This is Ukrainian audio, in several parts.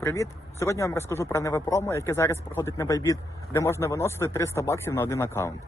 Привіт! Сьогодні вам розкажу про нове промо, яке зараз проходить на Bybit, де можна виносити 300 баксів на один аккаунт.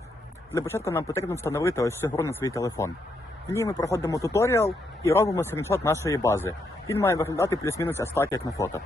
Для початку нам потрібно встановити ось цю гру на свій телефон. В ній ми проходимо туторіал і робимо скріншот нашої бази. Він має виглядати плюс-мінус так, як на фото.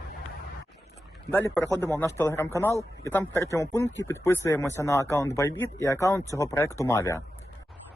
Далі переходимо в наш телеграм-канал і там в третьому пункті підписуємося на аккаунт Bybit і аккаунт цього проекту Mavia.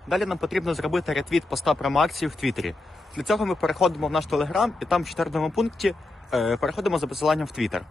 Далі нам потрібно зробити ретвіт поста промоакції в Твіттері. Для цього ми переходимо в наш телеграм і там в четвертому пункті переходимо за посиланням в Твіттер.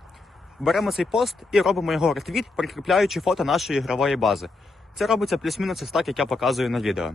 Беремо цей пост і робимо його ретвіт, прикріпляючи фото нашої ігрової бази. Це робиться плюс-мінус ось так, як я показую на відео.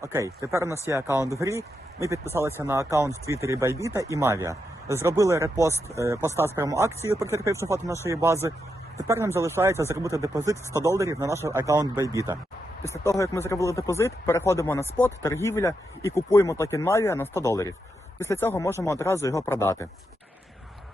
Окей, тепер у нас є аккаунт в грі. Ми підписалися на аккаунт в Твіттері Байбіта і Mavia. Зробили репост е, поста з промоакцією, прикріпивши фото нашої бази. Тепер нам залишається зробити депозит в 100 доларів на наш аккаунт Байбіта. Після того, як ми зробили депозит, переходимо на спот, торгівля і купуємо токен Mavia на 100 доларів. Після цього можемо одразу його продати.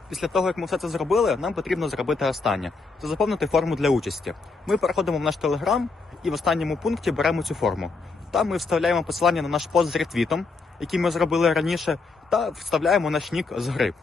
Після того, як ми все це зробили, нам потрібно зробити останнє це заповнити форму для участі. Ми переходимо в наш телеграм і в останньому пункті беремо цю форму. Там ми вставляємо посилання на наш пост з ретвітом, який ми зробили раніше, та вставляємо наш нік з гри.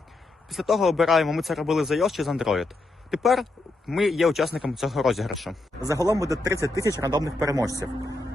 Після того обираємо, ми це робили за iOS чи з Android. Тепер ми є учасником цього розіграшу. Загалом буде 30 тисяч рандомних переможців.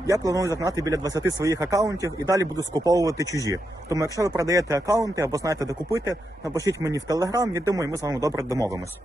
Я планую загнати біля 20 своїх акаунтів і далі буду скуповувати чужі. Тому, якщо ви продаєте акаунти або знаєте, де купити, напишіть мені в телеграм, я думаю, ми з вами добре домовимось.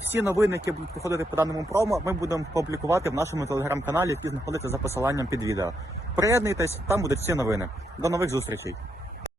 Всі новини, які будуть проходити по даному промо, ми будемо публікувати в нашому телеграм-каналі, який знаходиться за посиланням під відео. Приєднуйтесь, там будуть всі новини. До нових зустрічей!